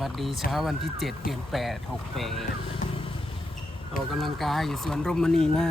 วัสดีเช้าวันที่เจ็ดเดือนแปดหกแปดออกกำลังกายอยู่สวนร่มมณีนะ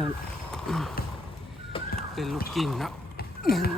เป็นลูกกิ่งเนะหนึ่ง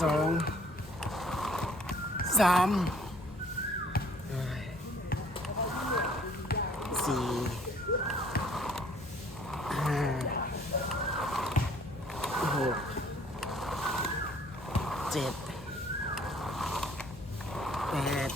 สองสามสี่ห้าหกเจ็ด แปด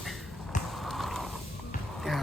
เก้า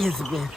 ยี่สิบเอ็ด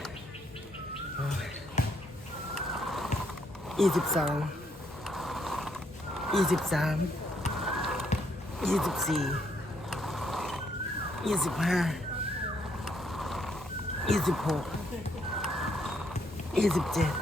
ยี่สิบสองยี่สิบสามยี่สิบสี่ยี่สิบห้ายี่สิบหกยี่สิบเจ็ด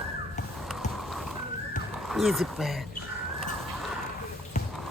ยี่สิบแปด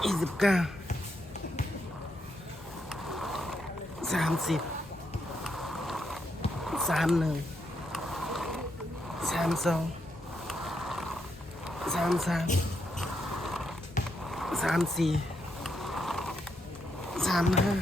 ยี่สิบเก้าสามสิบ สามหนึ่งสามสองสามสามสามสี่สามห้า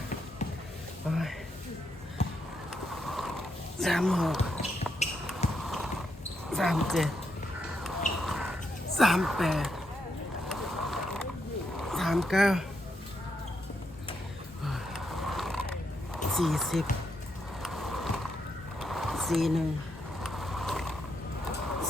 สามหกสามเจ็ดสามแปดสามเก้าสี่สิบ สี่หนึ่ง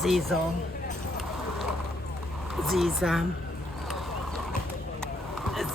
สี่สองสี่สาม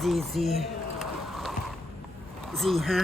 สี่สี่สี่ห้า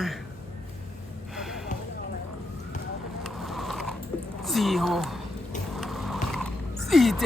สี่หกสี่เ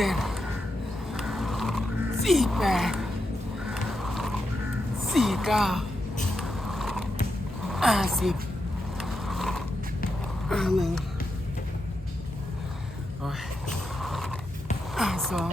จ็ดสี่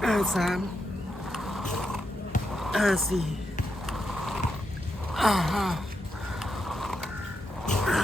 แปดสี่เก้าห้าสิบห้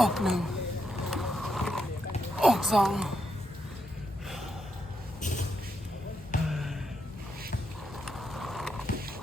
าหนึ่งโอ้ ยห้าสอง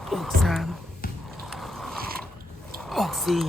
ห้าสามห้าสี่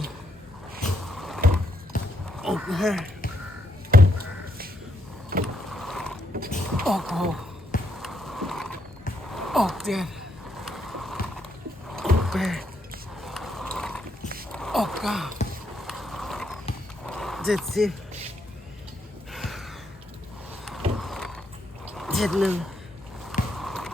ห้าห้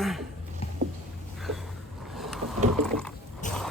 า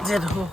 ห้าหก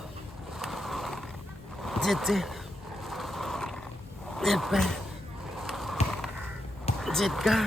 ห้าเจ็ดห้า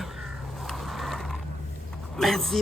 แปดอา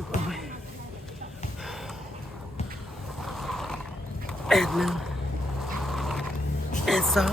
แปดอดหนึ่งเจ็ดสอ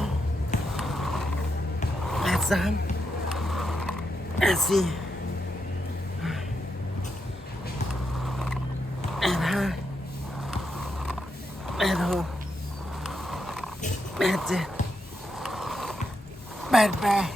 ดสามเจ็ดสี่เจ็ดห้าเจ็ดหกเจ็ดเจ็ดเจ็ดแปดสองแปดสอดสามแปดสี่แปดห้าแปดหกแปดเจ็ดแปดแปด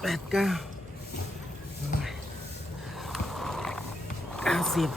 แปดเก้าเก้าสิบ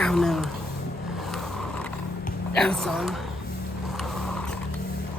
ดาวหนึ่งดาวสอง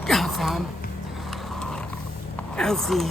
ดาวสามดาวสี่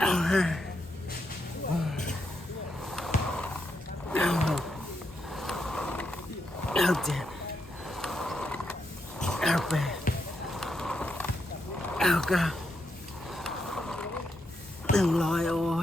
ดาวห้าดาวหกดาวเจ็ดดาวแปดดาวเก้าหนึ่งร้อยโอ้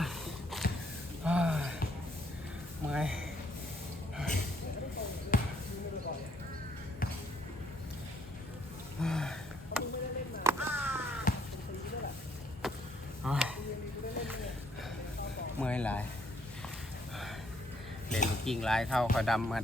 เล่นลูกกิ้งหลายเข้าเขาดำมัด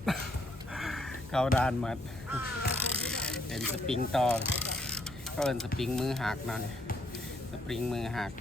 เข้าด้านมัดเป็นสปริงต่อก็เป็นสปริงมือหักเนาะเนี่ยสปริงมือหัก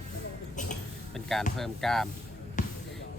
เป็นการเพิ่มกล้าม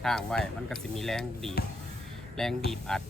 ข้างไว้ มันก็จะมีแรงดีด แรงบีบอัด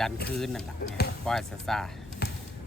ดันคืนนั่นแหละปล่อยซาซา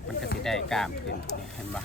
มันก็จะได้กล้ามขึ้นเนี่ยเห็นปะ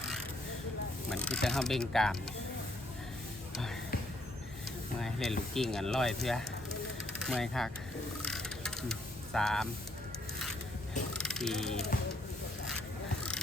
มันคือจะเข้าเบ่งกล้ามเมื่อเล่นลูกกิ้งอันร้อยเพื่อ เมื่อยคักสามสี่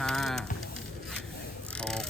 ห้าหก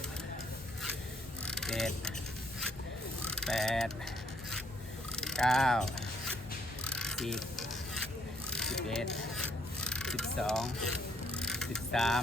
เจ็ดแปดเก้าสิบสิบเอ็ดสิบสองสิบสาม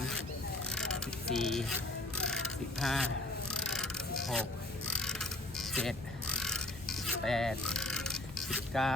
สิบสี่สิบห้าสิบหกเจ็ดแปดสิบเก้า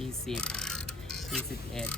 ยี่สิบยี่สิบเอ็ด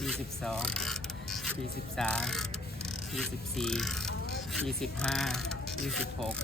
ยี่สิบสองยี่สิบสามยี่สิบสี่ยี่สิบห้ายี่สิบหก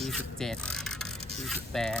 ยี่สิบเจ็ดยี่สิบแปด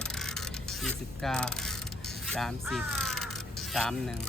ยี่สิบเก้าสามสิบสามหนึ่ง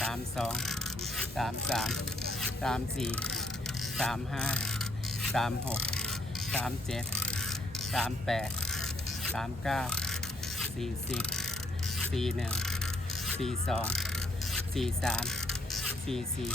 สามสองสามสามสามสี่สามห้าสามหกสามเจ็ดสามแปดสามเก้าสี่สิบสี่หนึ่ง สี่สองสี่สามสี่สี่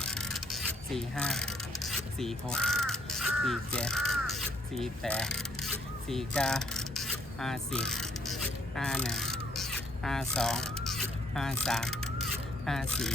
สี่ห้าสี่หกสี่เจ็ดสี่แปดสี่เก้าห้าสิบห้าหนึ่งห้าสองห้าสามห้าสี่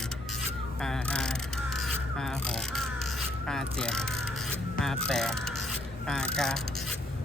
ห้าห้าห้าหกห้าเจ็ดห้าแปดห้าเก้า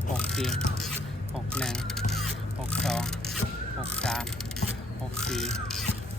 หกสิบหกหนึ่งหกสองหกสามหกสี่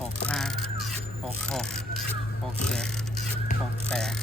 หกห้าหกหกหกเจ็ดหกแปด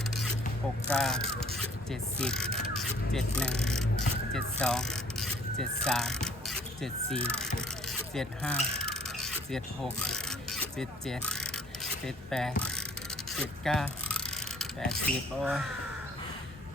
หกเก้าเจ็ดสิบเจ็ดหนึ่งเจ็ดสองเจ็ดสามเจ็ดสี่เจ็ดห้าเจ็ดหกเจ็ดเจ็ดเจ็ดแปดเจ็ดเก้าแปดสิบโอ้ย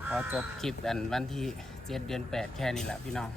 ขอจบคลิปอันวันที่เจ็ดเดือนแปดแค่นี้แหละพี่น้อง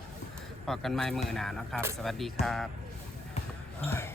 พอกันไม่มือหนานะครับ สวัสดีครับ